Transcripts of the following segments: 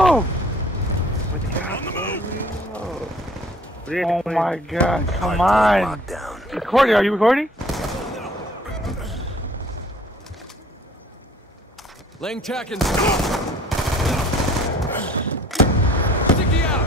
Oh yourself! On the move. Oh my god, come Hardpoint on! Lockdown. Recording, are you recording? Laying tackins. Sticky out.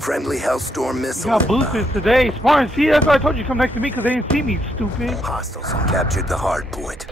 Friendly Hellstorm You missile. got inbound. boosters today. Smart, see, that's why I told you to come next to me because they didn't see me, stupid. Hostiles have captured the hard point.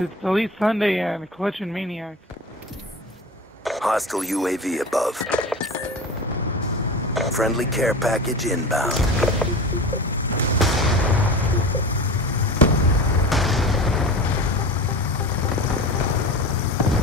It's Elite Sunday and Collection Maniac. Hostile UAV above. Friendly care package inbound.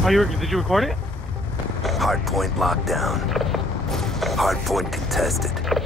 Oh, you, did you record it? Hardpoint lockdown. Hardpoint contested.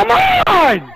Come on!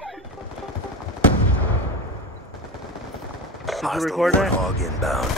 Hostile record that? Warthog inbound.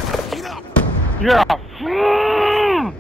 Yeah. Mm.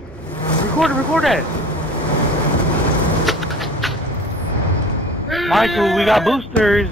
Record it, record it. Michael, we got boosters.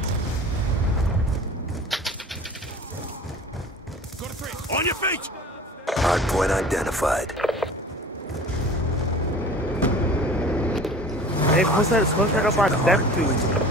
Go to three. On your feet. Hardpoint identified. Hey, post that, post that up on Captured the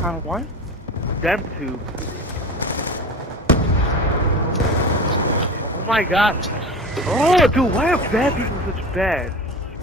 hard DemTube. On what? DemTube. Oh my god. Oh, dude, why are bad people such bad?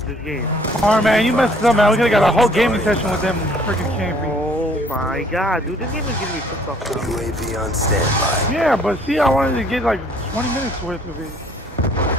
This game. Oh man, you messed up, man. We could've got a whole gaming session with them freaking champions. Oh my god, dude, this game is getting me pissed off. UAV on standby. Yeah, but see, I wanted to get like 20 minutes worth of it.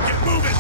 Get moving.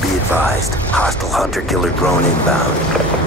Be advised. Hostile hunter-killer drone inbound.